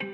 to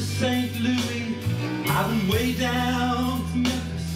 St. Louis. I've been way down to Memphis.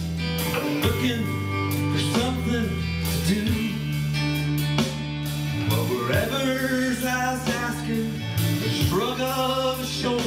I've looking for something to do. But wherever I was asking, the shrug of the shoulders,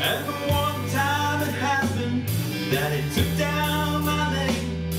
And one time it happened that it took down my name.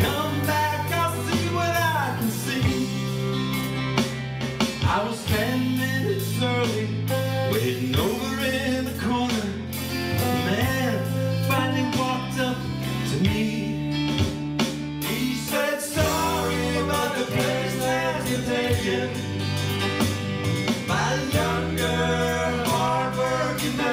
Come back, I'll see what I can see. I was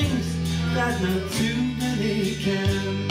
things that not too many can.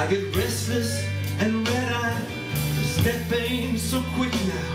I get restless and red-eyed. The step ain't so quick now.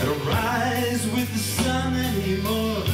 I don't rise with the sun anymore.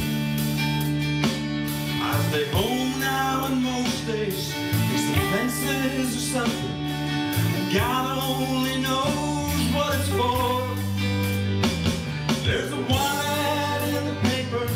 I stay home fences or something. God only knows what it's for. There's a wine in the paper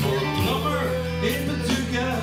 for a plumber in Paducah,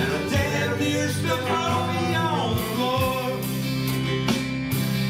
and a damn near spilled coffee on the floor.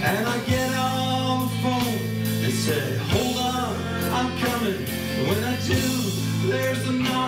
And I get on the phone and say, hold on, I'm coming. When I do, there's a knock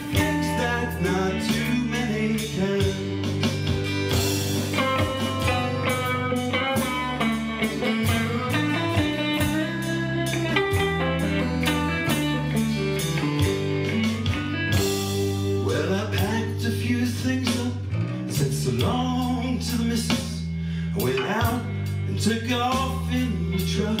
went out and took off in the truck.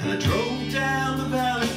And I drove down the valley,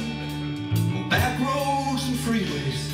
back roads and freeways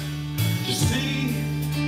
to see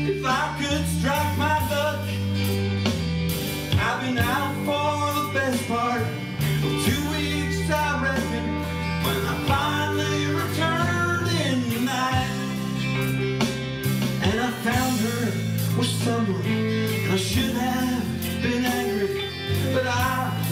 if I could strike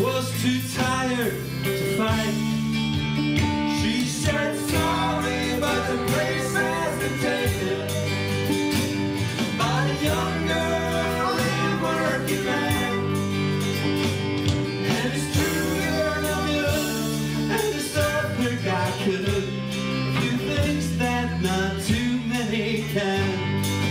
was too tired to fight.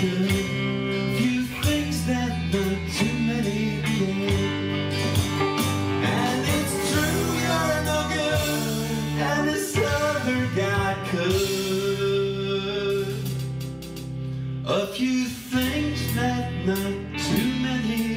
Few things that not too many And it's true you're good And this other guy could A few things that not too many